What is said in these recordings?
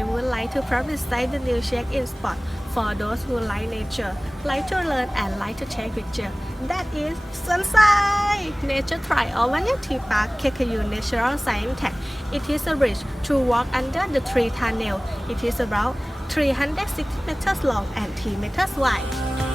to publicize the new check-in spot for those who like nature, like to learn and like to take picture. That is Sunside Nature Trail Vanity Park KKU Natural Science Tag. It is a bridge to walk under the tree tunnel. It is about 360 meters long and 3 meters wide.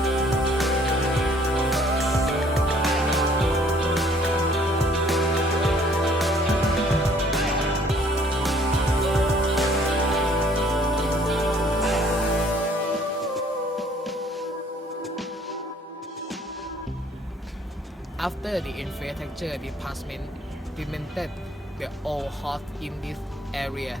After the infrastructure department implemented the old house in this area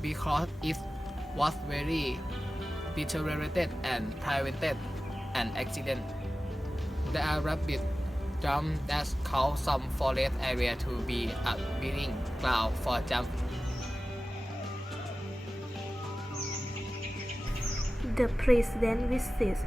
because it was very deteriorated and prevented an accident. There are jump that cause some forest area to be a breeding ground for jump. The president visits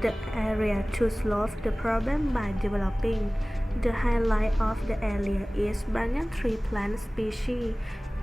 the area to solve the problem by developing. The highlight of the area is banyan tree plant species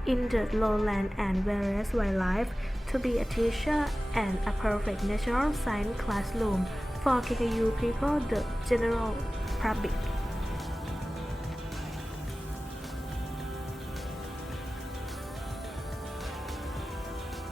in the lowland and various wildlife to be a teacher and a perfect natural science classroom for KKU people, the general public.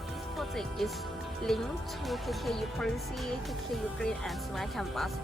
This project is linked to KKU policy, KKU Green and Smart Campus.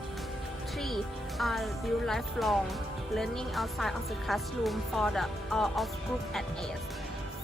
3. Are build lifelong learning outside of the classroom for the all of group and age.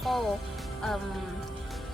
4. Um,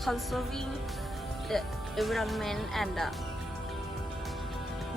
conserving the environment and the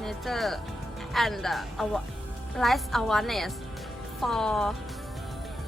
nature and awa- life awareness for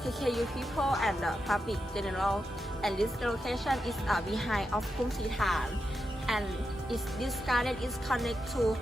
KKU people and the public general. And this location is uh, behind of Kum Sitan. And is, this garden is connected to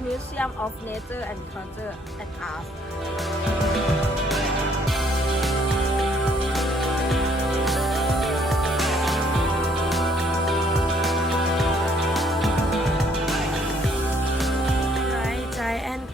Museum of Nature and Culture and Art.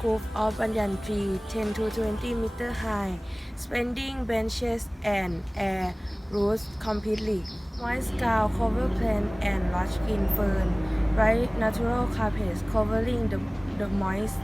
Group of banyan tree 10 to 20 meter high, spreading branches and air roots completely. White scout cover plant and large green fern, bright natural carpets covering the, the moist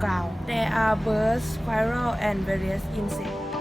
ground. There are birds, squirrel and various insects.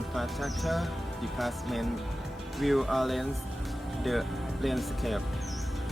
Infrastructure department will arrange the landscape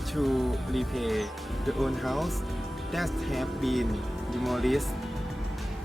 to repair the old house that have been demolished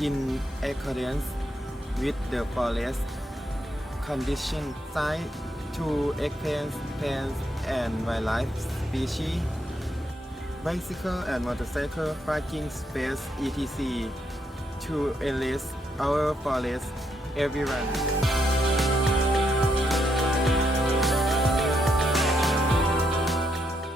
in accordance with the forest condition site to expand plants and wildlife species. Bicycle and motorcycle parking space etc to enlist our forest everyone